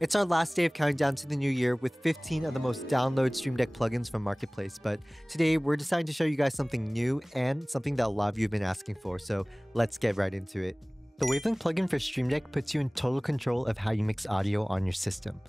It's our last day of counting down to the new year with 15 of the most downloaded Stream Deck plugins from Marketplace, but today we're deciding to show you guys something new and something that a lot of you have been asking for, so let's get right into it. The Wavelink plugin for Stream Deck puts you in total control of how you mix audio on your system.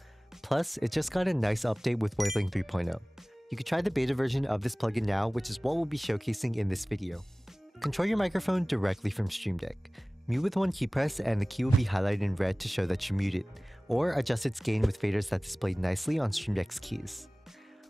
Plus, it just got a nice update with Wavelink 3.0. You can try the beta version of this plugin now, which is what we'll be showcasing in this video. Control your microphone directly from Stream Deck. Mute with one key press and the key will be highlighted in red to show that you're muted, or adjust its gain with faders that display nicely on Stream Deck's keys.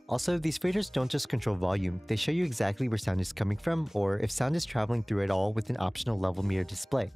Also, these faders don't just control volume, they show you exactly where sound is coming from or if sound is traveling through at all with an optional level meter display.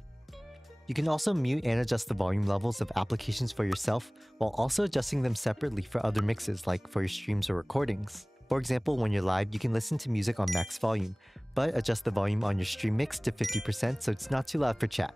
You can also mute and adjust the volume levels of applications for yourself while also adjusting them separately for other mixes like for your streams or recordings. For example, when you're live, you can listen to music on max volume, but adjust the volume on your stream mix to 50% so it's not too loud for chat.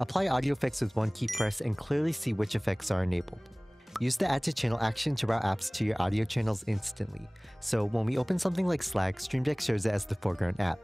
Apply audio effects with one key press and clearly see which effects are enabled. Use the add to channel action to route apps to your audio channels instantly, so when we open something like Slack, Stream Deck shows it as the foreground app.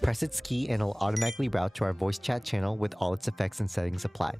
Press its key and it'll automatically route to our voice chat channel with all its effects and settings applied.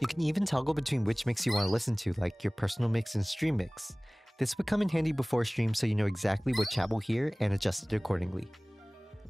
You can even toggle between which mix you want to listen to, like your personal mix and stream mix. This would come in handy before stream so you know exactly what chat will hear and adjust it accordingly.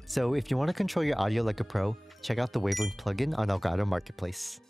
So if you want to control your audio like a pro, check out the Wavelink plugin on Elgato Marketplace.